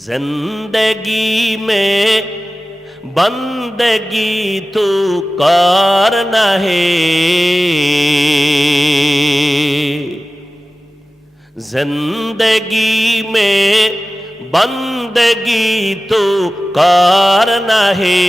ज़िंदगी में बंदगी तू करना है। ज़िंदगी में बंदगी तो करना है।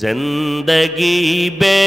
ज़िंदगी बे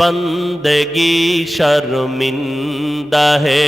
बंदगी शर्मिंदा है।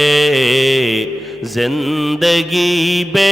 जिंदगी बे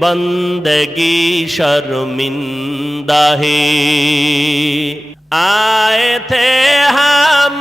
बंदगी शर्मिंदा है आए थे हम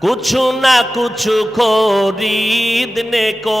कुछ ना कुछ खरीदने को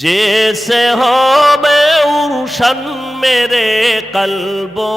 जैसे हो मैं उशन मेरे कल्बो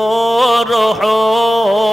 रहो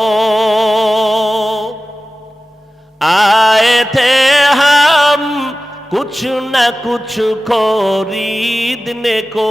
थे हम कुछ न कुछ खरीदने को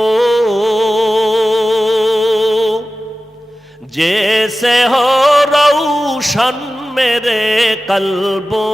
जैसे हो रोशन मेरे कल्बो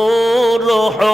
रहो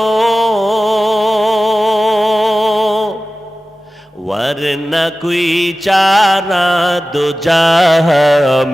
वरना कोई चारा दो जह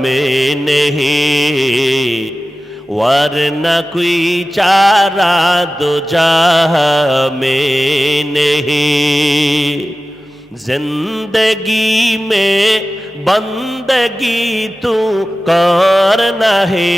में नहीं वरना कोई चारा दो में नहीं। ज़िंदगी में बंदगी तू करना है।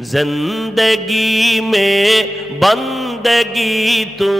ज़िंदगी में बंदगी तू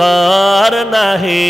करना है।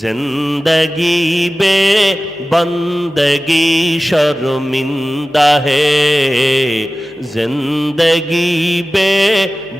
জিন্দগি বে বন্দগি শর্মিন্দা হে জিন্দগি বে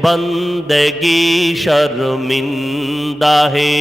বন্দগি শর্মিন্দা হে